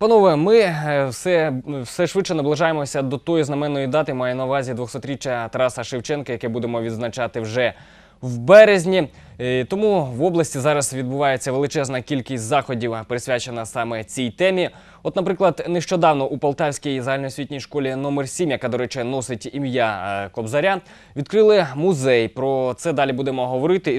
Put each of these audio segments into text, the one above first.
Панове, ми е, все, все швидше наближаємося до тої знаменної дати. має на увазі 200-річчя Тараса Шевченка, яке будемо відзначати вже в березні. Е, Тому в області зараз відбувається величезна кількість заходів, присвячена саме цій темі. От, наприклад, нещодавно у Полтавській загальноосвітній школі номер 7, яка, до речі, носить ім'я е, Кобзаря, відкрили музей. Про це далі будемо говорити. І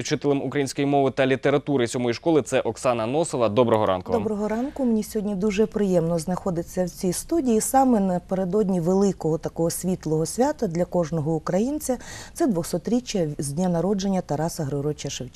вчителем української мови та літератури сьомої школи це Оксана Носова. Доброго ранку. Доброго ранку. Мені сьогодні дуже приємно знаходитися в цій студії саме напередодні великого такого світлого свята для кожного українця. Це 200-річчя з дня народження Тараса Григоровича Шевченка.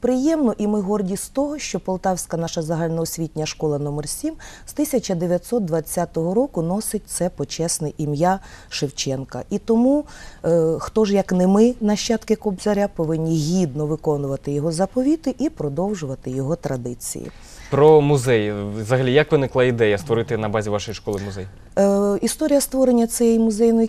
Приємно і ми горді з того, що Полтавська наша загальноосвітня школа номер 7 з 1920 року носить це почесне ім'я Шевченка. І тому е, хто ж як не ми, нащадки Кобзаря, повинні гідно виконувати його заповіти і продовжувати його традиції. Про музей. Взагалі, як виникла ідея створити на базі вашої школи музей? Е, Історія створення цієї музейної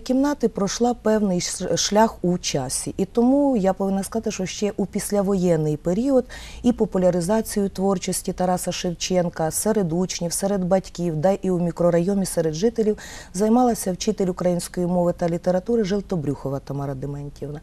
кімнати пройшла певний шлях у часі, і тому я повинна сказати, що ще у післявоєнний період і популяризацію творчості Тараса Шевченка серед учнів, серед батьків, да і у мікрорайоні серед жителів займалася вчитель української мови та літератури Желтобрюхова Тамара Дементівна.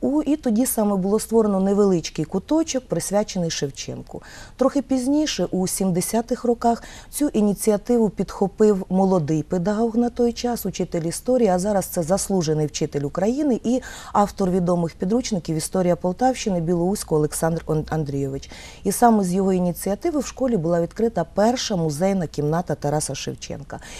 У, і тоді саме було створено невеличкий куточок, присвячений Шевченку. Трохи пізніше, у 70-х роках, цю ініціативу підхопив молодий педагог на той час, учитель історії, а зараз це заслужений вчитель України і автор відомих підручників Історія Полтавщини Білоусько Олександр Андрійович. І саме з його ініціативи в школі була відкрита перша музейна кімната Тараса Шевченка.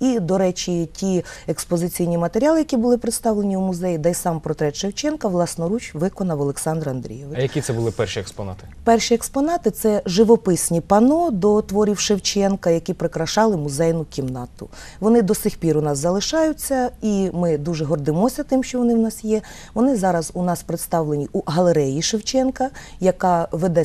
І, до речі, ті експозиційні матеріали, які були представлені у музеї, де й сам портрет Шевченка власноруч виконав Олександр Андрійович. А які це були перші експонати? Перші експонати це живописні пано до творів Шевченка, які прикрашали музейну кімнату. Вони до сих пір у нас залишаються, і ми дуже гордимося тим, що вони в нас є. Вони зараз у нас представлені у галереї Шевченка, яка веде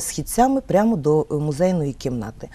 східцями прямо до музейної кімнати.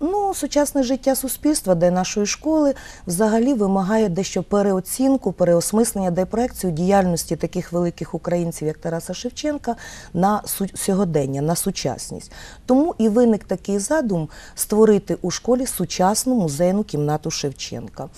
Ну, сучасне життя суспільства, де нашої школи взагалі вимагає дещо переоцінку, переосмислення, де проекцію діяльності таких великих українців, як Тараса Шевченка, на сьогодення, на сучасність. Тому і виник такий задум створити у школі сучасну музейну кімнату Шевченка.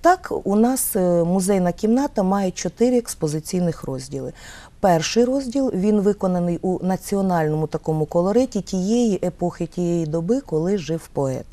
Так, у нас е, музейна кімната має чотири експозиційних розділи. Перший розділ він виконаний у національному такому колориті тієї епохи, тієї доби, коли жив поет.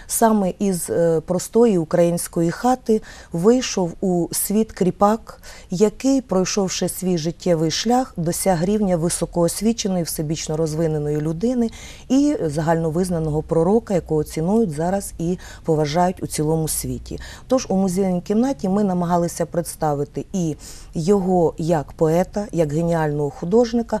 Саме із е, простої української хати вийшов у світ кріпак, який, пройшовши свій життєвий шлях, досяг рівня високоосвіченої, всебічно розвиненої людини і загальновизнаного пророка, якого цінують зараз і поважають у цілому світі. Тож у музейній кімнаті ми намагалися представити і його як поета, як геніального художника.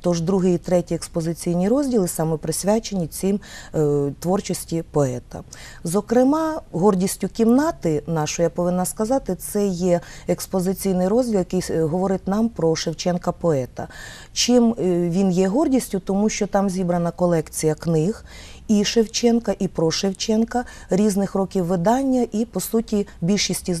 Тож другий і третій експозиційні розділи саме присвячені цим е, творчості поета. Зокрема, гордістю кімнати нашої, я повинна сказати, це є експозиційний розділ, який е, говорить нам про Шевченка поета. Чим е, він є гордістю, тому що там зібрана колекція книг. І Шевченка, і про Шевченка різних років видання, і по суті більшість із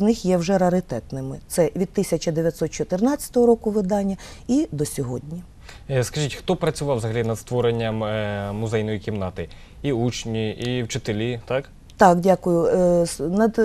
них є вже раритетними. Це від 1914 року видання і до сьогодні. Е, Скажіть, хто працював взагалі над створенням музейної кімнати? І учні, і вчителі, так? Так, дякую. Е, Над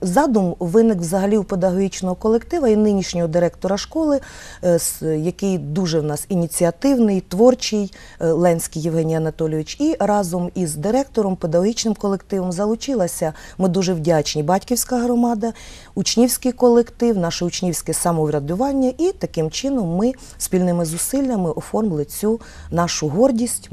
задум виник взагалі у педагогічного колектива і нинішнього директора школи, е, який дуже в нас ініціативний, творчий, е, Ленський Євгеній Анатолійович. І разом із директором, педагогічним колективом залучилася. Ми дуже вдячні батьківська громада, учнівський колектив, наше учнівське самоврядування. І таким чином ми спільними зусиллями оформили цю нашу гордість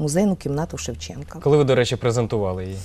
музейну кімнату Шевченка. Коли ви, до речі, презентували її?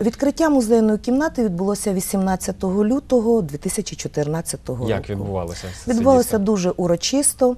Відкриття музейної кімнати відбулося 18 лютого 2014 року. Як відбувалося? Відбувалося дуже урочисто.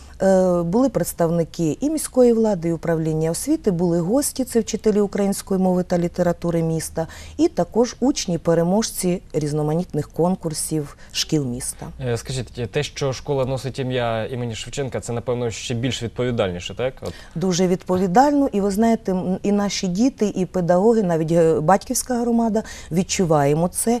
Е, Були представники і міської влади, і управління освіти, були гості, це вчителі української мови та літератури міста, і також учні, переможці різноманітних конкурсів шкіл міста. Е, Скажіть, те, що школа носить ім'я імені Шевченка, це напевно ще більш відповідальніше, так? От дуже відповідально. І ви знаєте, і наші діти, і педагоги, навіть е, батьківська громада відчуваємо це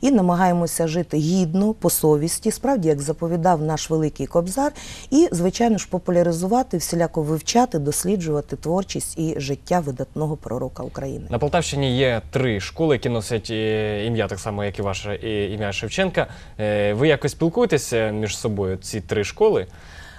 і намагаємося жити гідно, по совісті, справді, як заповідав наш великий кобзар. І, звичайно, ж, популяризувати, всіляко вивчати, досліджувати творчість і життя видатного пророка України. На Полтавщині є три школи, які носять е, ім'я так само, як і ваше ім'я Шевченка. Е, Ви якось спілкуєтеся між собою ці три школи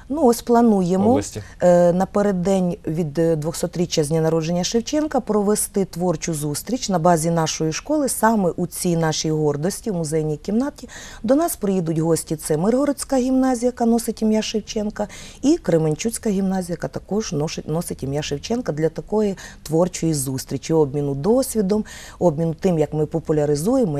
Ну, ось плануємо області? е, напереддень від е, 200-річчя з дня народження Шевченка провести творчу зустріч на базі нашої школи. Саме у цій нашій гордості, в музейній кімнаті. До нас приїдуть гості. Це Миргородська гімназія, яка носить ім'я Шевченка, і Кременчуцька гімназія, яка також носить, носить ім'я Шевченка для такої творчої зустрічі, обміну досвідом, обміну тим, як ми популяризуємо,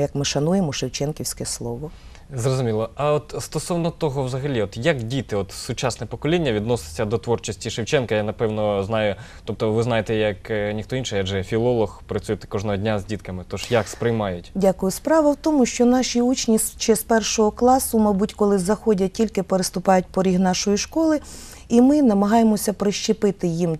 як ми шануємо шевченківське слово. Зрозуміло. А от стосовно того, взагалі, от як діти, от сучасне покоління відноситься до творчості Шевченка, я напевно знаю. Тобто, ви знаєте, як е, ніхто інший, адже філолог працюєте кожного дня з дітками. Тож як сприймають? Дякую. Справа в тому, що наші учні ще з першого класу, мабуть, коли заходять, тільки переступають поріг нашої школи, і ми намагаємося прищепити їм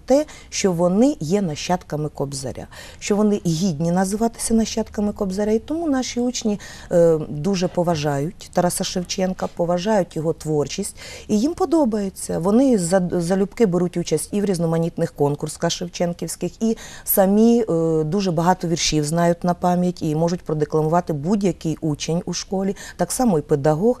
те, що вони є нащадками Кобзаря, що вони гідні називатися нащадками Кобзаря. І тому наші учні е, дуже поважають Тараса Шевченка, поважають його творчість, і їм подобається. Вони за- залюбки беруть участь і в різноманітних конкурсах шевченківських, і самі е, дуже багато віршів знають на пам'ять і можуть продекламувати будь-який учень у школі, так само і педагог.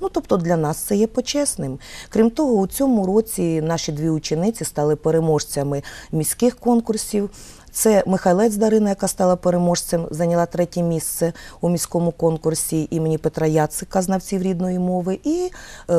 Ну тобто для нас це є почесним. Крім того, у цьому році наші дві учениці стали переможцями міських конкурсів. Це Михайлець Дарина, яка стала переможцем, зайняла третє місце у міському конкурсі імені Петра Яцика, знавців рідної мови, і е,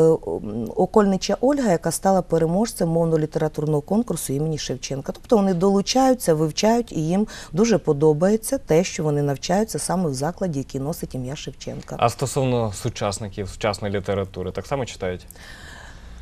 Окольнича Ольга, яка стала переможцем мовно-літературного конкурсу імені Шевченка. Тобто вони долучаються, вивчають, і їм дуже подобається те, що вони навчаються саме в закладі, який носить ім'я Шевченка. А стосовно сучасників, сучасної літератури, так само читають?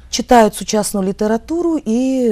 Читають сучасну літературу і,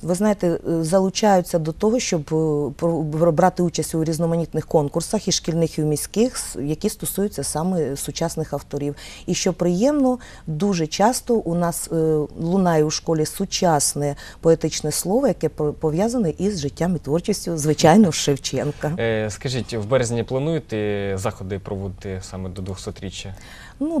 ви знаєте, е, залучаються до того, щоб е, брати участь у різноманітних конкурсах і шкільних, і міських, які стосуються саме сучасних авторів. І що приємно, дуже часто у нас е, лунає у школі сучасне поетичне слово, яке пов'язане із життям і творчістю, звичайно, Шевченка. Е, скажіть, в березні плануєте заходи проводити саме до 200-річчя? Ну,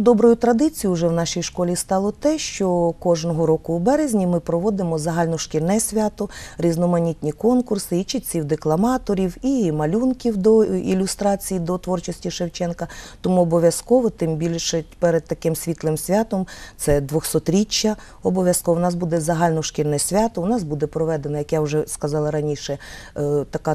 доброю традицією вже в нашій школі стало те, що кожного року у березні ми проводимо загальношкільне свято, різноманітні конкурси і читців декламаторів, і малюнків до ілюстрації до творчості Шевченка. Тому обов'язково, тим більше перед таким світлим святом, це 200-річчя. Обов'язково у нас буде загальношкільне свято. У нас буде проведена, як я вже сказала раніше, е, така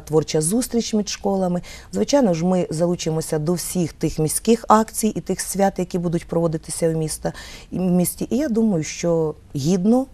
творча зустріч між школами. Звичайно ж, ми залучимося до всіх тих міських акцій і тих свят, які будуть проводитися в міста в місті. І я думаю, що гідно,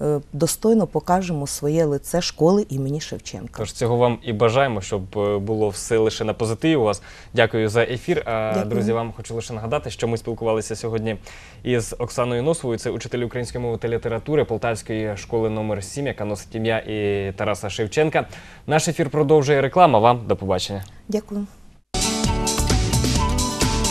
е, достойно покажемо своє лице школи імені Шевченка. Тож цього вам і бажаємо, щоб е, було все лише на позитиві у вас. Дякую за ефір. А Дякую. друзі, вам хочу лише нагадати, що ми спілкувалися сьогодні із Оксаною Носовою. Це учитель української мови та літератури Полтавської школи номер 7, яка носить ім'я і Тараса Шевченка. Наш ефір продовжує реклама. Вам до побачення. Дякую.